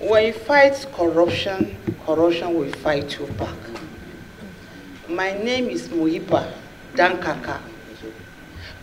When you fight corruption, corruption will fight you back. My name is Muheeba Dankaka,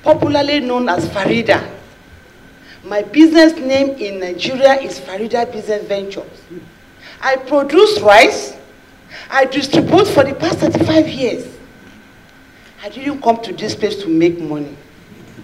popularly known as Farida. My business name in Nigeria is Farida Business Ventures. I produce rice. I distribute for the past 35 years. I didn't come to this place to make money,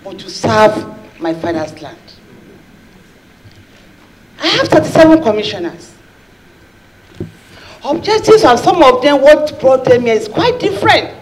but to serve my father's land. I have 37 commissioners. Objectives and some of them, what brought them here is quite different.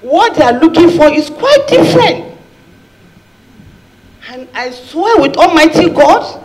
What they are looking for is quite different. And I swear with Almighty God,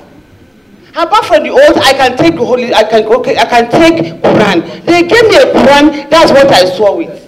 apart from the oath, I can take the holy, I can, okay, I can take Quran. They gave me a Quran, that's what I saw with.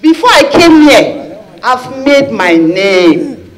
Before I came here, I've made my name.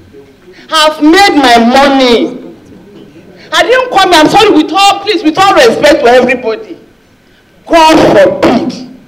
I've made my money. I didn't come here, I'm sorry, with all, please, with all respect to everybody. God forbid.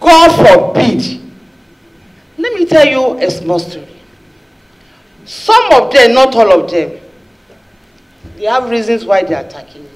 God forbid. Let me tell you a small story. Some of them, not all of them, they have reasons why they are attacking me.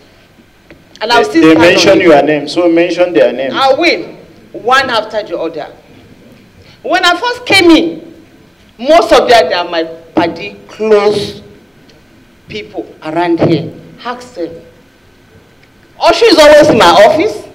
And I'll still They mention your name, so mention their name. I will, one after the other. When I first came in, most of them they are my party close people around here. Ask them. Oshu is always in my office.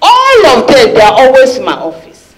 All of them, they are always in my office.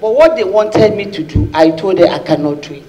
But what they wanted me to do, I told them I cannot do it.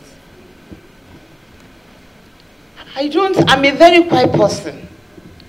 I don't, I'm a very quiet person.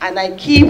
And I keep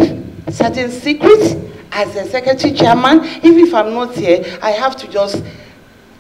certain secrets as a secretary chairman. Even if I'm not here, I have to just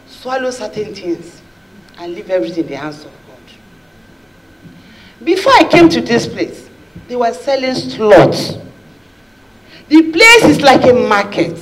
swallow certain things and leave everything in the hands of. Before I came to this place, they were selling slots. The place is like a market.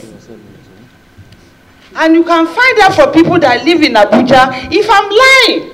And you can find out for people that live in Abuja if I'm lying.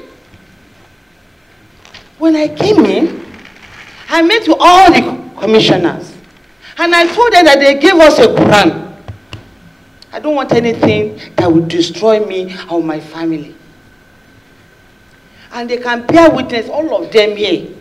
When I came in, I met with all the commissioners. And I told them that they gave us a Quran. I don't want anything that will destroy me or my family. And they can bear witness, all of them here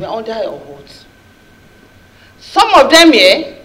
were under your oath. Some of them here,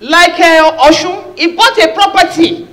like uh, Oshun, he bought a property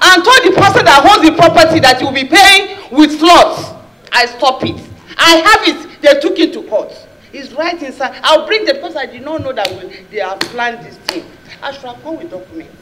and told the person that holds the property that will be paying with slots. I stop it. I have it. They took it to court. It's right inside. I'll bring them because I did not know that we, they have planned this thing. I should have come with documents.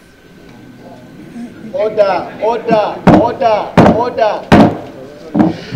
Order, order, order, order.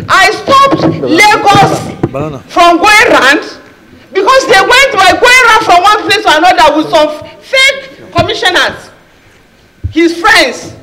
I stopped Lagos Banana. from going round because they went by going round from one place to another with some fake commissioners, his friends.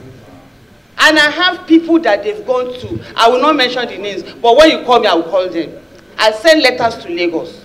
And I have people that they've gone to. I will not mention the names, but when you call me, I will call them. I send letters to Lagos,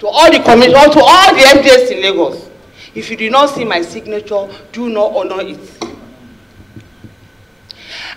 to all the commission, to all the MDS in Lagos. If you did not see my signature, do not honor it.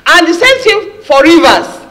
And the same thing for Rivers.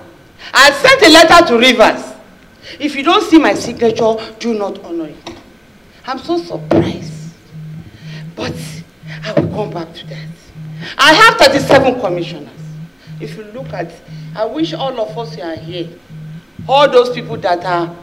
I sent a letter to Rivers. If you don't see my signature, do not honor it. I'm so surprised. But I will come back to that. I have 37 commissioners. If you look at, I wish all of us are here. All those people that are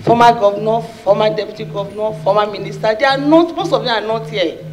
former governor, former deputy governor, former minister, they are not, most of them are not here.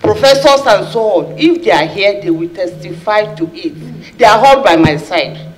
Professors and so on, if they are here, they will testify to it. They are all by my side.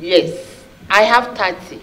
Yes, I have 30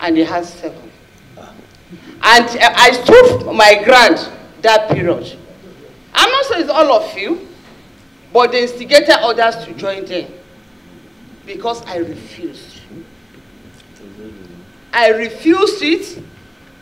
and he has seven. And uh, I stood my ground that period. I'm not saying it's all of you, but they instigated others to join them because I refused. I refused it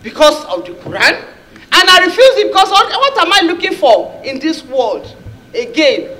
because of the Quran, and I refused it because what am I looking for in this world? Again,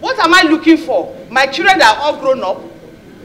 what am I looking for? My children are all grown up.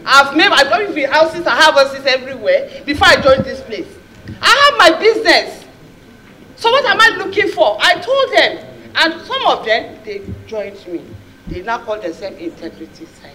I've made, I've done with houses, I have houses everywhere before I joined this place. I have my business. So what am I looking for? I told them, and some of them, they joined me. They now call themselves integrity side.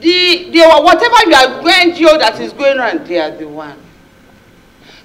The, the, whatever you are going, NGO that is going on, they are the one.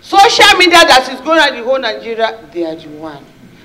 Social media that is going on the whole Nigeria, they are the one.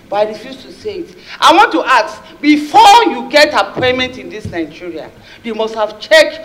But I refuse to say it. I want to ask, before you get appointment in this Nigeria, you must have checked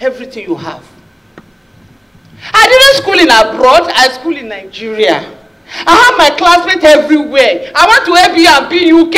everything you have. didn't school in abroad, I school in Nigeria. I have my classmates everywhere. I went to ABU and BUK.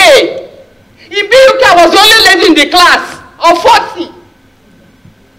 In BUK, I was the only lady in the class of 40.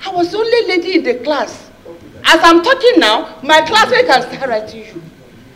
I was the only lady in the class. As I'm talking now, my classmates can start writing you.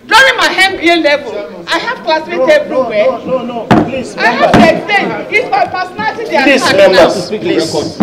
During my MBA level, I have classmates everywhere. No, no, no, no, please, I have to members. explain. It's my personality they are Please, attacking members, please.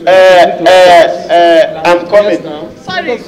Uh, uh, uh, I'm coming. Sorry.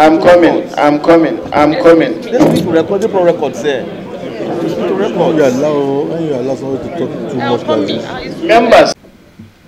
I'm coming. I'm coming. I'm coming. Let's speak to record, the pro record, sir. Speak to When record. you allow, when you allow somebody to talk too much like this. Members,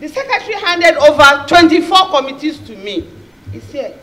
The secretary handed over 24 committees to me. He's here.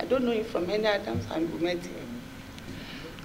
I don't know him from any Adams and we met him.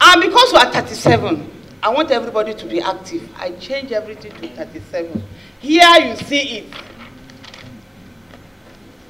And because we are 37, I want everybody to be active. I change everything to 37. Here you see it.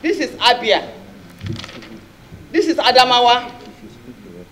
This is Abia. This is Adamawa.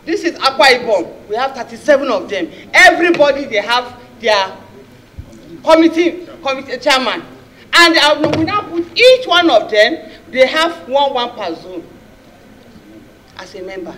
This is Akwa Ibom. We have 37 of them. Everybody, they have their committee committee chairman and uh, we now put each one of them they have one one per zone as a member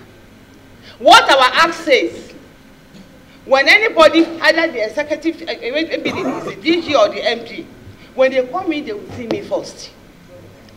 what our act says when anybody either the executive uh, maybe the dg or the md when they come in they will see me first.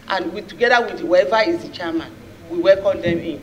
And we together with whoever is the chairman we welcome them in.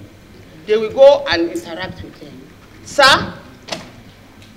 They will go and interact with them. Sir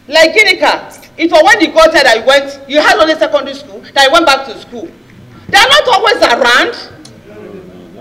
like ginika it was when the said that you went you had only secondary school that you went back to school. They are not always around.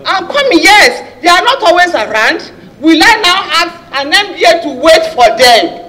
I'm coming yes they are not always around. Will i now ask an mba to wait for them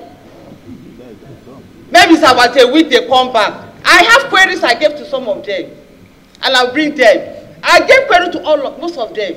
maybe it's about a week they come back i have queries i gave to some of them. And i bring them. I gave query to all of most of them.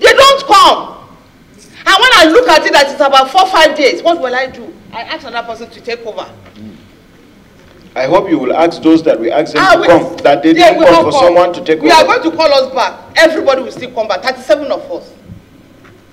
They don't come. And when i look at it that it's about four five days what will i do? I ask another person to take over. I hope you will ask those that we ask them Ah, to we- come, that they didn't come for come. someone to take we are over. going to call us back. Everybody will still come back. Thirty-seven of us.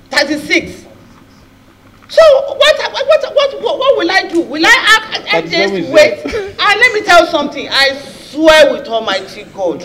Thirty-six so what what what what what will i do? Will i mjs is to wait? And let me tell you something. I swear with almighty god.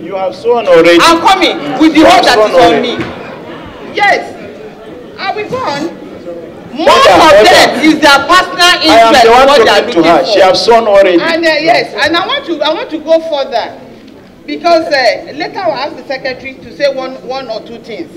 You have sworn already. i'm coming with the have that is on already. me. Yes. I will go on most of them is their personal I am interest the one what they are talking looking to her. for She has sworn already. and uh, yes and i want to i want to go further because uh, later i will ask the secretary to say one one or two things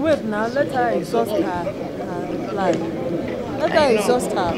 Wait now, let her exhaust her, her reply. Let her exhaust her.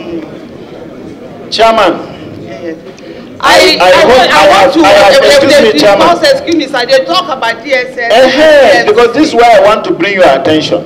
Chairman, i I i want i I want to I have- eh, excuse they me, Chairman. discuss excuse me sir they talk about dss eh, because this is why I want to bring your attention.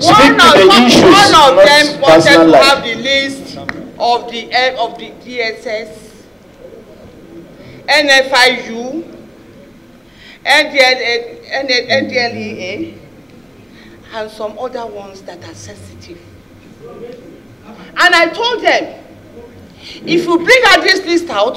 Speak one to of the one, issues, one of them wanted to life. have the list of the eh, of the dss nfiu ndl ndlea and some other ones that are sensitive. And i told them if you bring out this list out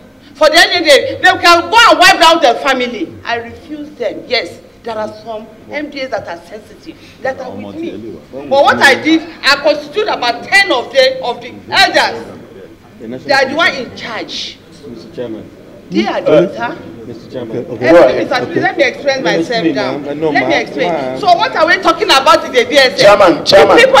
for the end of the day they can go and wipe out their family. I refuse them. Yes there are some mdas that are sensitive that are with me. But what i did i constitute about ten of the of the elders. They are the one in charge. Mr. Chairman, they are the sir. Mr. Chairman. Okay, me, ahead. sir, please let me explain No, myself me, now. No, Let me explain. So what are we talking about in the DSS? Chairman, Chairman. The people,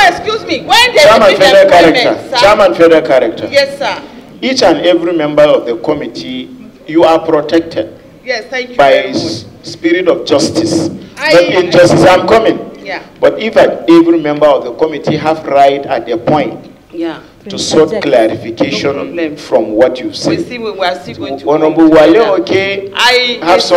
excuse me, when they Chairman, federal character. sir. Chairman, federal character. Yes, sir. Each and every member of the committee, you are protected Yes, thank you by very s- much. spirit of justice. I- But injustice, I'm coming. Yeah, But if every member of the committee have right at their point yeah. To sought No clarification problem. from what you've We said. see, we are still going to. Honorable Wale together. Oke I. have yes, sir.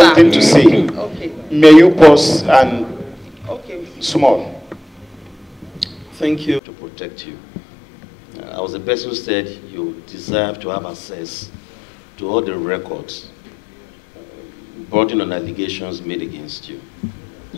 something to say. Okay, May you pause and okay. small. Thank you. To protect you. Uh, I was the person who said you deserve to have access to all the records uh, brought in on allegations made against you,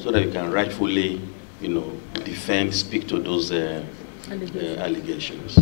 so that you can rightfully, you know, defend, speak to those uh, uh, allegations.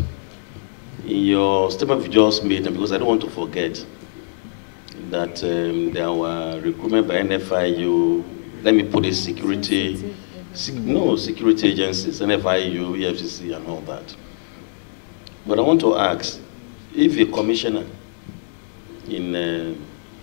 In your statement you just made, and because I don't want to forget that um, there were recruitment by NFIU, let me put it security, sec- no, security agencies, NFIU, EFCC, and all that. But I want to ask, if a commissioner in uh,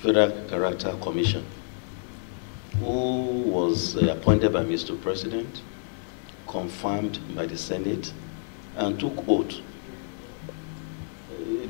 Federal Character Commission who was uh, appointed by Mr. President, confirmed by the Senate, and took oath.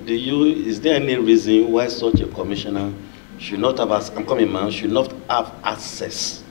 Do you, is there any reason why such a commissioner should not have, I'm coming man, should not have access?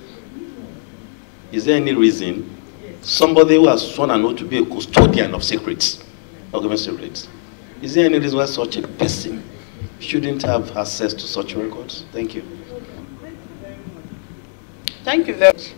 Is there any reason somebody who has sworn an oath to be a custodian of secrets, of government secrets, is there any reason why such a person shouldn't have access to such records? Thank you. Thank you very much.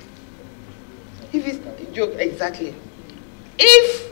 If it's joke, exactly. If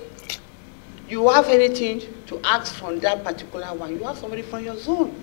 you have anything to ask from that particular one, you have somebody from your zone.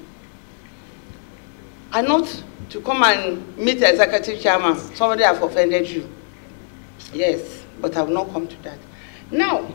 And not to come and meet the executive chairman, somebody have offended you. Yes, but I will not come to that. Now,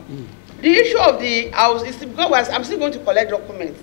the issue of the house is because I'm still going to collect documents.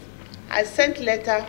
I sent letter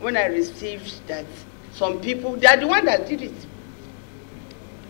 when I received that some people, they are the one that did it.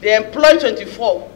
They employ 24.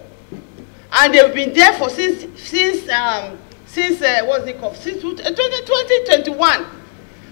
And they've been there for since, since, um, since, uh, what's it called, since 20, 2021.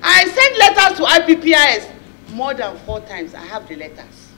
I sent letters to IPPIS more than four times. I have the letters.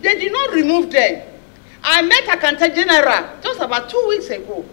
They did not remove them. I met Accountant General just about two weeks ago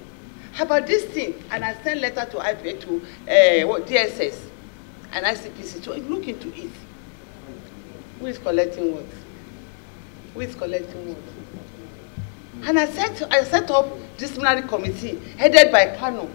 about this thing, and I sent letter to IP to uh, what, DSS and ICPC to look into it. Who is collecting what? Who is collecting what? And I set, I set up disciplinary committee headed by Kano.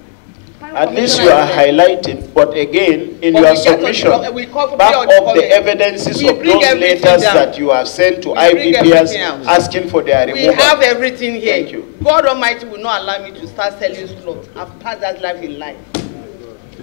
Kano At least you are highlighting, but again, in But your we the submission, doc- we copy back all the up the evidences We of bring those letters down. that you have sent to We IPPIS asking for their removal. We have everything here. Thank you. God Almighty will not allow me to start selling slots. I've passed that life in life.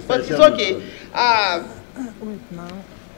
But it's okay. Uh,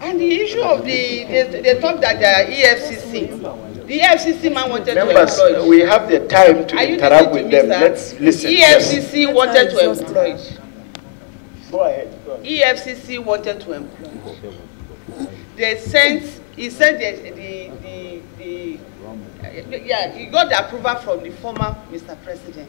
and the issue of the, they, they talk that the EFCC, the EFCC man wanted Members, to employ. we have the time to Are interact with to them. sir? Let's listen. Yes. EFCC wanted to employ. Go ahead. go ahead. EFCC wanted to employ. They sent, he sent the, the, the, the, uh, yeah, he got the approval from the former Mr. President.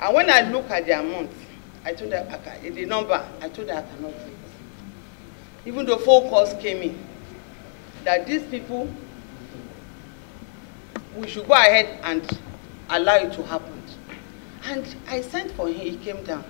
And when I look at the amount, I told her, ca- the number, I told her I cannot do it. Even though phone calls came in, that these people, we should go ahead and allow it to happen. And I sent for him, he came down.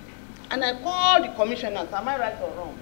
And I called the commissioners, am I right or wrong?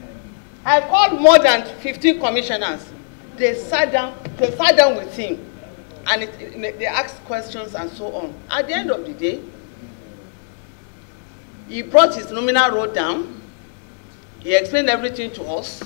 I called more than 15 commissioners. They sat down, they sat down with him. And it, it- they asked questions and so on. At the end of the day, he brought his nominal roll down. He explained everything to us.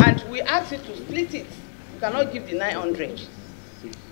And we asked him to split it. We cannot give the 900.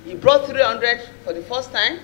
He brought 300 for the first time,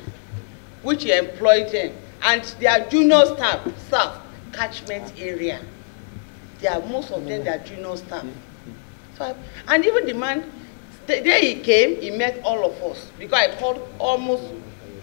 which he employed them. And their junior staff, staff, catchment area. They are, most of them, they are junior staff. So, and even the man, the day he came, he met all of us. Because I called almost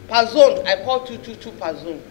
per zone, I called two, two, two per zone.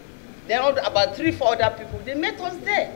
Then all, about three, four other people, they met us there.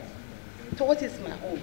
So what is my own?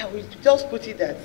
I will just put it that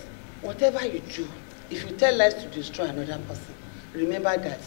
whatever you do, if you tell lies to destroy another person, remember that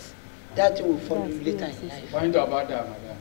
that thing will follow you later in life. Point of order, madam.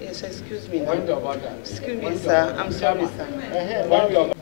Yes, excuse me Point now. of order. Excuse me, sir. I'm sorry, sir. Point of-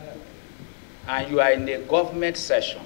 And you are in a government session,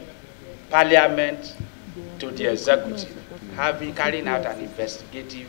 parliament to the executive, having carrying out an investigative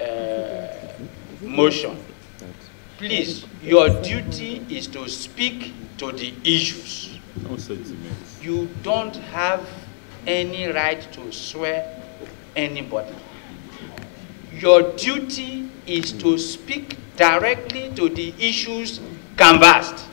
uh, motion. Please, your duty is to speak to the issues. No sentiments. You don't have any right to swear anybody. Your duty is to speak directly to the issues canvassed.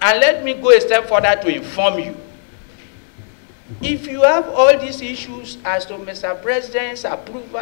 And let me go a step further to inform you. If you have all these issues as to Mr. President's approval,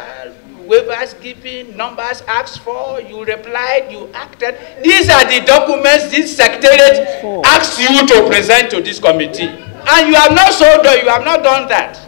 waivers given, numbers asked for, you replied, you acted, these are the documents this secretariat asked you to present to this committee. And you have not so done, you have not done that.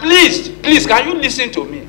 Please, please, can you listen to me?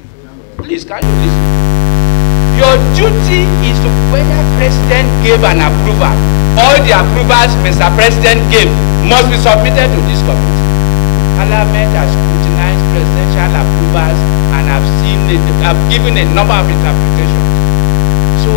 Please, can you listen? Your duty is to whether president gave an approval. All the approvals Mr. President gave must be submitted to this committee. Parliament has scrutinized presidential approvals and have seen it, have given a number of interpretations. So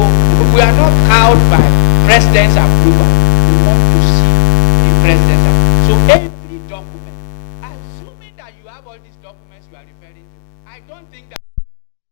we are not cowed by president's approval. We want to see the president's approval. So every document, assuming that you have all these documents you are referring to. I don't think that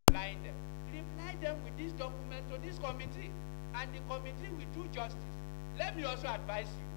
replying them. Reply them with this document to this committee, and the committee will do justice. Let me also advise you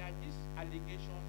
that these allegations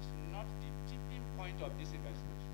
is not the tipping point of this investigation.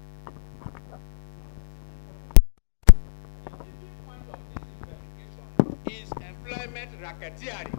The tipping point of this investigation is employment racketeering.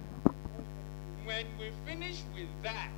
When we finish with that,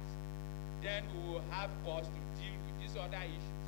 then we will have cause to deal with these other issues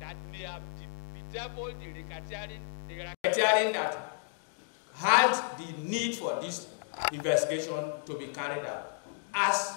that may have de- bedeviled the racketeering, the racketeering that had the need for this investigation to be carried out, as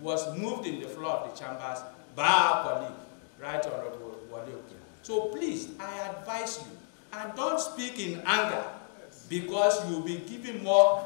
was moved in the floor of the chambers by our colleague, Right Honorable Wale Oke. So please, I advise you, and don't speak in anger, because you'll be giving more,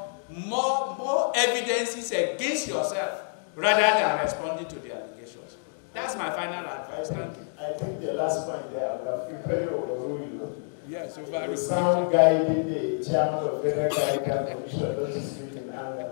more, more evidences against yourself rather than responding to the allegations. That's my final advice. Thank you. I think the last point there, I would have prepared overrule you. Yes, so The sound guiding the chairman of Federal Character Commission not to speak in anger.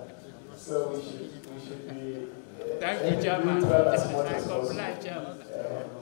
So we should, we should be. uh, Thank you, Chairman. neutral as much as possible.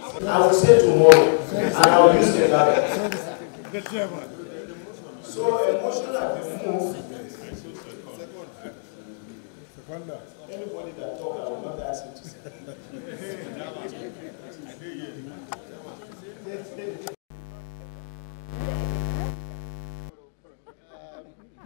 I will say tomorrow, and I will use the ballot. So a motion has been moved. Anybody that talk, I will not ask you to say.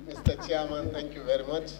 Mr. Chairman, thank you very much.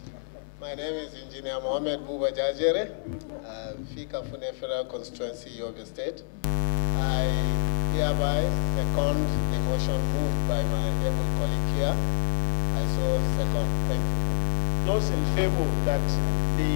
My name is Engineer Mohamed Buba Jajere, uh, Fika Fune Federal Constituency, Yobe State. I hereby second the motion moved by my able colleague here. I so second. Thank you. Those in favor that the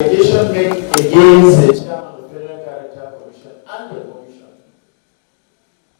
allegation made against the chairman of the Federal Character Commission and the commission,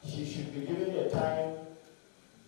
she should be given a time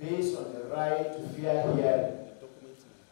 based on the right to fair hearing.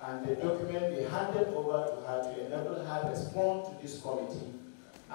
And the document be handed over to her to enable her to respond to this committee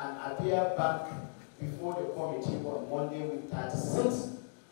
and appear back before the committee on Monday with thirty-six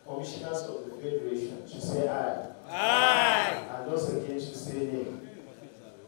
commissioners of the federation. She say aye. Aye. And those against should say nay.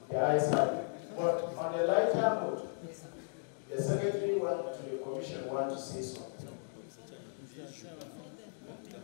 The ayes have it. But on a lighter note, the secretary want to the commission want to say something.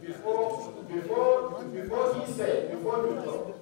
Before, before, before he said, before you talk.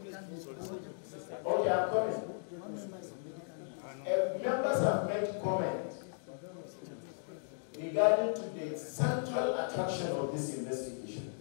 Okay, I'm coming. Uh, members have made comment regarding to the central attraction of this investigation.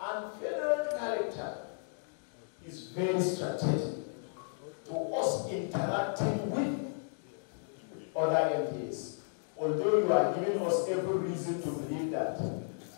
And federal character is very strategic to us interacting with other MPs. Although you are giving us every reason to believe that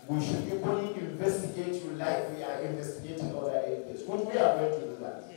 we should equally investigate you like we are investigating other MPs. When we are going to do that,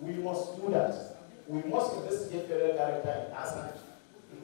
we must do that. We must investigate federal character in ASAP,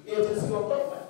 agency of government.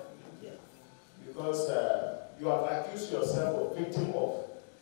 Because uh, you have accused yourself of victim of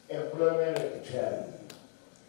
employment racketeering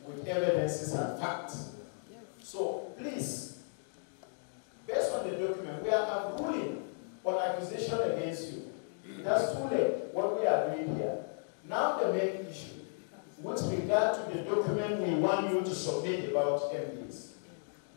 with evidences and facts. So please, based on the document, we are ruling on accusation against you. That's too late, what we are doing here. Now the main issue, with regard to the document we want you to submit about MDs.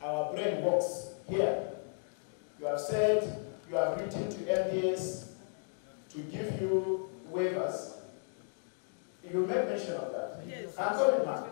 Our brain works here. You have said you have written to MPs to give you waivers. You made mention of that. Yes. I'm coming back.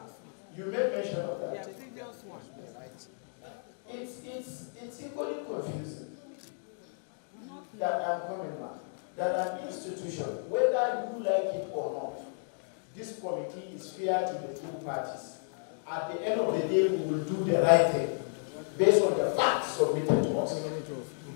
You made mention of that. Yeah, previous one. It's, it's, it's equally confusing that I'm coming back, that an institution, whether you like it or not, this committee is fair to the two parties. At the end of the day, we will do the right thing, based on the facts submitted to us.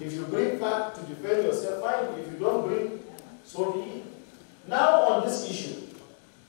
If you bring facts to defend yourself, fine. If you don't bring, so be it. Now on this issue,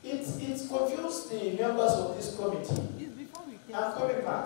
it's, it's confused the members of this committee. I'm coming back.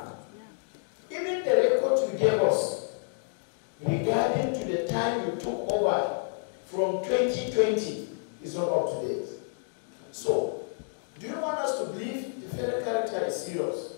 Even the record you gave us regarding to the time you took over from 2020 is not up to date. So, do you want us to believe the federal character is serious?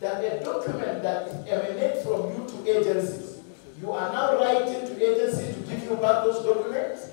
That a document that emanates from you to agencies, you are now writing to agencies to give you back those documents?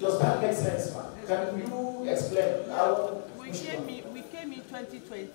Does that make sense, man? Can you explain how? We came in, we came in 2020.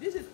This is